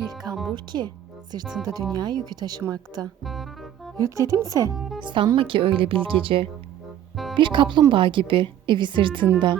Bir kambur ki sırtında dünya yükü taşımakta. Yükledimse sanma ki öyle bilgece. Bir kaplumbağa gibi evi sırtında.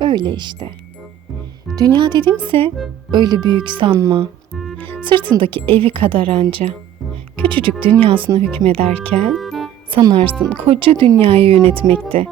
Öyle işte. Dünya dedimse öyle büyük sanma. Sırtındaki evi kadar anca. Küçücük dünyasına hükmederken sanarsın koca dünyayı yönetmekte.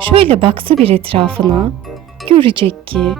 Şöyle baksa bir etrafına görecek ki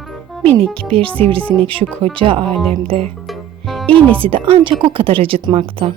minik bir sivrisinek şu koca alemde iğnesi de ancak o kadar acıtmakta.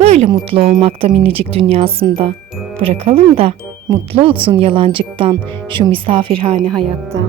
Böyle mutlu olmakta minicik dünyasında. Bırakalım da mutlu olsun yalancıktan şu misafirhane hayatta.